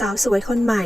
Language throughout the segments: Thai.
สาวสวยคนใหม่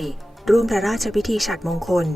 ร่วมพระราชพิธีฉัตรมงคล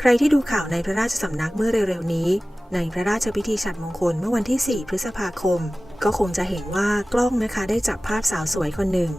ใครที่ดูข่าวในพระราชสำนักเมื่อเร็วๆนี้ ในพระราชพิธีฉัตรมงคลเมื่อวันที่ 4 พฤษภาคม ก็คงจะเห็นว่ากล้องนะคะได้จับภาพสาวสวยคนหนึ่ง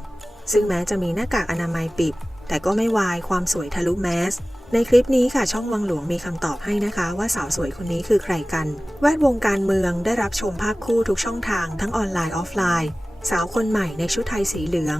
ซึ่งแม้จะมีหน้ากากอนามัยปิด แต่ก็ไม่วายความสวยทะลุแมสในคลิปนี้ค่ะช่องวังหลวงมีคำตอบให้นะคะว่าสาวสวยคนนี้คือใครกัน แวดวงการเมืองได้รับชมภาพคู่ทุกช่องทางทั้งออนไลน์ออฟไลน์ สาวคนใหม่ในชุดไทยสีเหลือง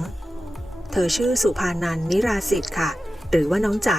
เธอชื่อสุภานันท์นิราสิทธิ์ค่ะ หรือว่าน้องจ๋า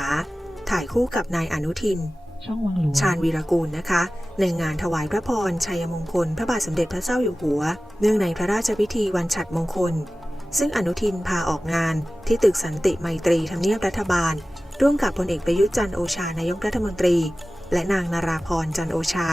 ถ่ายคู่กับนายอนุทิน ช่องวังหลวงชาญวีรกูลนะคะ ในงานถวายพระพร ชัยมงคล พระบาทสมเด็จพระเจ้าอยู่หัว เนื่องในพระราชพิธีวันฉัตรมงคล ซึ่งอนุทินพาออกงานที่ตึกสันติไมตรีทำเนียบรัฐบาล ร่วมกับพลเอกประยุทธ์จันทร์โอชานายกรัฐมนตรี และนางนาราพรจันทร์โอชา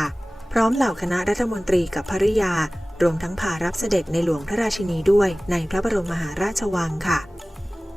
พร้อมเหล่าคณะรัฐมนตรีกับภริยารวมทั้งพารับเสด็จในหลวงพระราชินีด้วยในพระบรมมหาราชวังค่ะ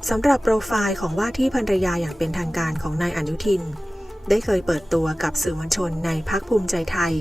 สำหรับโปรไฟล์ของว่าที่ภรรยาอย่างเป็นทางการของนายอนุทิน ได้เคยเปิดตัวกับสื่อมวลชนในพักภูมิใจไทย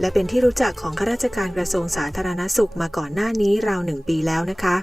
และเป็นที่รู้จักของข้าราชการกระทรวงสาธารณสุขมาก่อนหน้านี้ราวหนึ่งปีแล้วนะคะ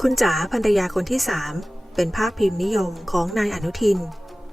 คุณจ๋าภรรยาคนที่ 3 เป็นภาพพิมพ์นิยมของนายอนุทิน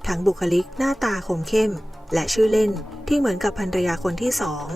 ทั้งบุคลิกหน้าตาคมเข้ม และชื่อเล่นที่เหมือนกับภรรยาคนที่สอง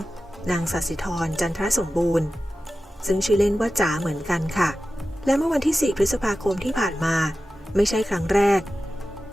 นางสัสิธรจันทรสมบูรณ์ ซึ่งชื่อเล่นว่าจ๋าเหมือนกันค่ะ และเมื่อวันที่ 4 พฤษภาคมที่ผ่านมา ไม่ใช่ครั้งแรก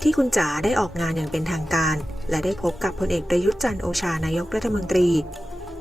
ที่คุณจ๋าได้ออกงานอย่างเป็นทางการ และได้พบกับพลเอกประยุทธ์จันทร์โอชานายกรัฐมนตรี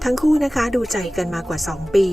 ทั้งคู่นะคะดูใจกันมากว่า 2 ปี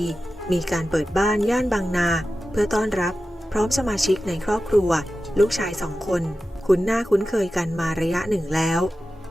มีการเปิดบ้านย่านบางนา เพื่อต้อนรับ พร้อมสมาชิกในครอบครัว ลูกชายสองคน คุ้นหน้าคุ้นเคยกันมาระยะหนึ่งแล้ว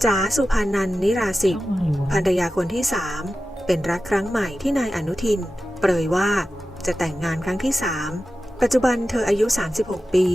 จ๋าสุภานันนิราสิช่ทองธิ์วังหลวงภรรยาคนที่3เป็นรักครั้งใหม่ที่นายอนุทิน เปรยว่าจะแต่งงานครั้งที่3ปัจจุบันเธออายุ 36 ปี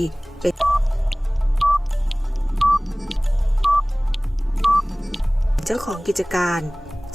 เจ้าของกิจการ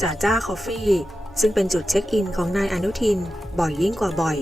จ่าจ้าคอฟฟี่ ซึ่งเป็นจุดเช็คอินของนายอนุทิน บ่อยยิ่งกว่าบ่อย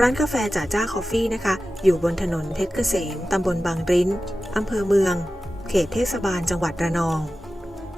ร้านกาแฟจ่าจ้าคอฟฟี่นะคะ อยู่บนถนนเพชรเกษมตำบลบางริ้นอำเภอเมือง เขตเทศบาลจังหวัดระนอง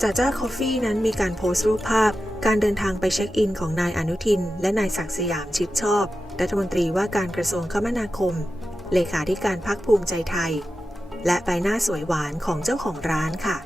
จ่าจ้าคอฟฟี่นั้นมีการโพสต์รูปภาพ การเดินทางไปเช็คอินของนายอนุทิน และนายศักดิ์สยามชิดชอบ รัฐมนตรีว่าการกระทรวงคมนาคม เลขาธิการพักภูมิใจไทย และใบหน้าสวยหวานของเจ้าของร้านค่ะ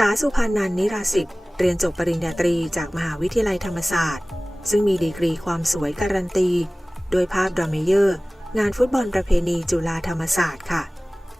จ๋าสุพานันนิราสิทธิ์เรียนจบปริญญาตรีจากมหาวิทยาลัยธรรมศาสตร์ ซึ่งมีดีกรีความสวยการันตี โดยภาพดรามเยอร์ งานฟุตบอลประเพณีจุฬาธรรมศาสตร์ค่ะ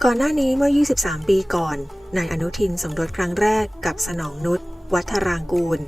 ก่อนหน้านี้เมื่อ 23 ปีก่อนนายอนุทินสมรสครั้งแรกกับสนองนุชวัฒรางกูล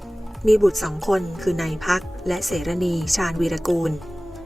มีบุตรสองคนคือนายพัก และเสรณีชาญวีรกูล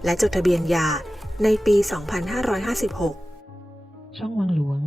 และจดทะเบียนยาในปี 2556 ช่องวังหลวง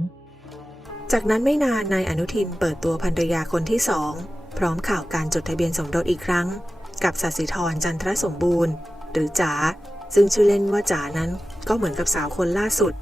จากนั้นไม่นานนายอนุทินเปิดตัวภรรยาคนที่สองพร้อมข่าวการจดทะเบียนสมรสอีกครั้ง กับสัสิธรจันทรสมบูรณ์ หรือจ๋าซึ่งชื่อเล่นว่าจ๋านั้นก็เหมือนกับสาวคนล่าสุด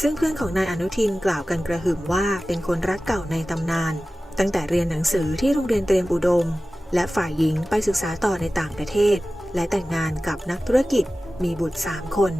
ซึ่งเพื่อนของนายอนุทินกล่าวกันกระหึ่มว่าเป็นคนรักเก่าในตำนาน ตั้งแต่เรียนหนังสือที่โรงเรียนเตรียมอุดม และฝ่ายหญิงไปศึกษาต่อในต่างประเทศ และแต่งงานกับนักธุรกิจมีบุตร 3 คน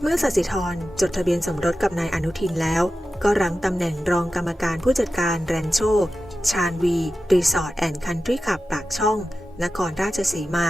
เมื่อสัสิธรจดทะเบียนสมรสกับนายอนุทินแล้ว ก็รั้งตำแหน่งรองกรรมการผู้จัดการแรนโชชาญวี รีสอร์ทแอนด์คันทรีขับปากช่อง นครราชสีมา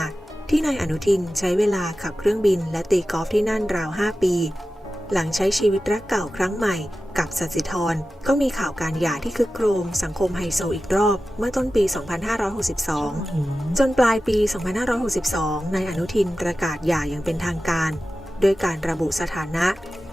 ที่นายอนุทินใช้เวลาขับเครื่องบินและตีกอล์ฟที่นั่นราว 5 ปี หลังใช้ชีวิตรักเก่าครั้งใหม่ กับสัสิธรก็มีข่าวการหย่าที่คึกโครม สังคมไฮโซอีกรอบ เมื่อต้นปีช่องวังหลวง2562 จนปลายปี 2562นายอนุทินประกาศหย่าอย่างเป็นทางการด้วยการระบุสถานะ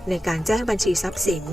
ในการแจ้งบัญชีทรัพย์สิน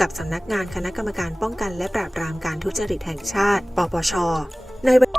กับสำนักงานคณะกรรมการป้องกันและปราบปรามการทุจริตแห่งชาติ ปปชในบัน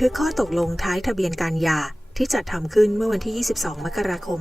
ทึกข้อตกลงท้ายทะเบียนการหย่าที่จัดทำขึ้นเมื่อวันที่ 22 มกราคม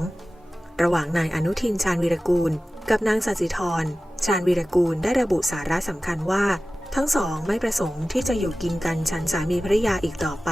2562 ระหว่างนายอนุทินชาญวีรกูล กับนางสัสิธร ชาญวีรกูลได้ระบุสาระสำคัญว่า ทั้งสองไม่ประสงค์ที่จะอยู่กินกันฉันสามีภรรยาอีกต่อไป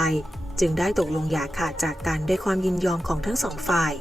จึงได้ตกลงหย่าขาดจากกันด้วยความยินยอมของทั้งสองฝ่าย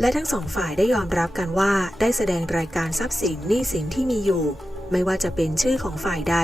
และทั้งสองฝ่ายได้ยอมรับกันว่าได้แสดงรายการทรัพย์สินหนี้สินที่มีอยู่ ไม่ว่าจะเป็นชื่อของฝ่ายใด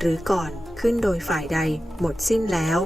หรือก่อนขึ้นโดยฝ่ายใด หมดสิ้นแล้ว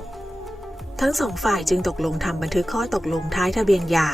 ทั้งสองฝ่ายจึงตกลงทำบันทึกข้อตกลงท้ายทะเบียนหย่า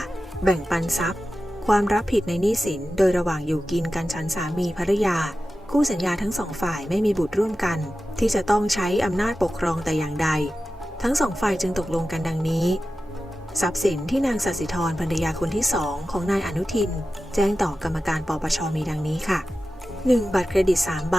แบ่งปันทรัพย์ ความรับผิดในหนี้สิน โดยระหว่างอยู่กินกันฉันสามีภรรยาคู่สัญญาทั้งสองฝ่ายไม่มีบุตรร่วมกัน ที่จะต้องใช้อำนาจปกครองแต่อย่างใด ทั้งสองฝ่ายจึงตกลงกันดังนี้ ทรัพย์สินที่นางสัสิธรภรรยาคนที่สองของนายอนุทิน แจ้งต่อกรรมการปปชมีดังนี้ค่ะ 1. บัตรเครดิต 3 ใบ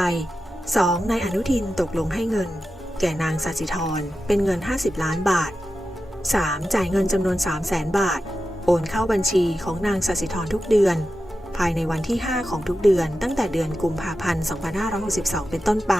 2. นายอนุทินตกลงให้เงิน แก่นางสัสิธรเป็นเงิน 50 ล้านบาท 3. จ่ายเงินจำนวน 3 0 0แสนบาท โอนเข้าบัญชีของนางสัสิธรทุกเดือน ภายในวันที่ 5 ของทุกเดือนตั้งแต่เดือนกุมภาพันธ์ 2562 เป็นต้นไป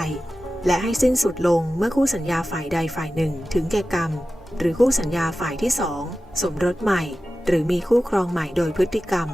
และให้สิ้นสุดลงเมื่อคู่สัญญาฝ่ายใดฝ่ายหนึ่ง ถึงแก่กรรม หรือคู่สัญญาฝ่ายที่2สมรสใหม่ หรือมีคู่ครองใหม่โดยพฤติกรรม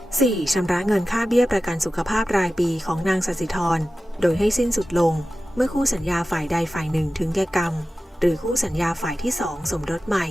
4. ชำระเงินค่าเบี้ยประกันสุขภาพรายปีของนางสัสิธร โดยให้สิ้นสุดลง เมื่อคู่สัญญาฝ่ายใดฝ่ายหนึ่งถึงแก่กรรม หรือคู่สัญญาฝ่ายที่2สมรสใหม่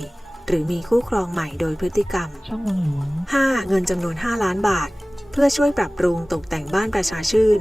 หรือมีคู่ครองใหม่โดยพฤติกรรม ช่องวังหลวง 5. เงินจำนวน 5 ล้านบาท เพื่อช่วยปรับปรุงตกแต่งบ้านประชาชื่น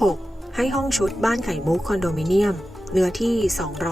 6. ให้ห้องชุดบ้านไข่มุกคอนโดมิเนียม เนื้อที่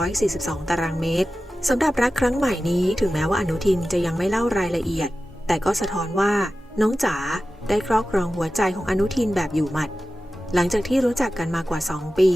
242 ตารางเมตรสำหรับรักครั้งใหม่นี้ถึงแม้ว่าอนุทินจะยังไม่เล่ารายละเอียด แต่ก็สะท้อนว่า น้องจ๋าได้ครอบครองหัวใจของอนุทินแบบอยู่หมัด หลังจากที่รู้จักกันมากว่า 2 ปี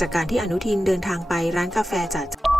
จากการที่อนุทินเดินทางไปร้านกาแฟจ๋า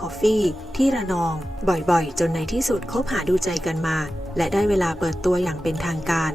คอฟฟี่ ที่ระนอง บ่อยๆ จนในที่สุดคบหาดูใจกันมา และได้เวลาเปิดตัวอย่างเป็นทางการ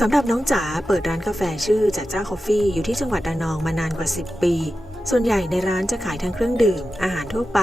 สำหรับน้องจ๋าเปิดร้านกาแฟชื่อจ่าจ้าคอฟฟี่อยู่ที่จังหวัดระนองมานานกว่า 10 ปี ส่วนใหญ่ในร้านจะขายทั้งเครื่องดื่ม อาหารทั่วไป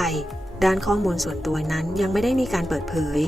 ด้านข้อมูลส่วนตัวนั้นยังไม่ได้มีการเปิดเผย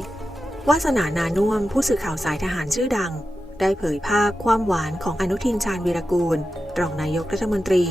วาสนานานุ่มผู้สื่อข่าวสายทหารชื่อดัง ได้เผยภาพความหวานของอนุทินชาญวีรกูลรองนายกรัฐมนตรี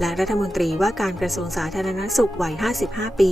และรัฐมนตรีว่าการกระทรวงสาธารณสุขวัย 55 ปี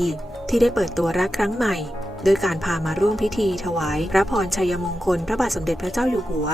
ที่ได้เปิดตัวรักครั้งใหม่ โดยการพามาร่วมพิธีถวาย พระพรชัยมงคล พระบาทสมเด็จพระเจ้าอยู่หัว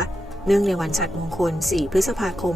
เนื่องในวันฉัตรมงคล 4 พฤษภาคม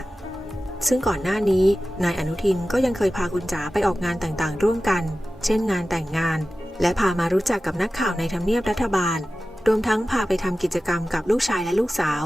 2565 ซึ่งก่อนหน้านี้ นายอนุทินก็ยังเคยพาคุณจ๋าไปออกงานต่างๆ ร่วมกัน เช่นงานแต่งงาน และพามารู้จักกับนักข่าวในทำเนียบรัฐบาล รวมทั้งพาไปทำกิจกรรมกับลูกชายและลูกสาว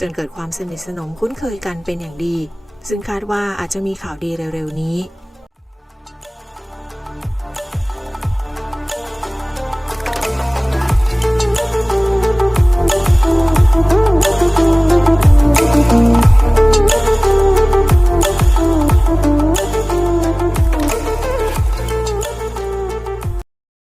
จนเกิดความสนิทสนมคุ้นเคยกันเป็นอย่างดี ซึ่งคาดว่าอาจจะมีข่าวดีเร็วๆนี้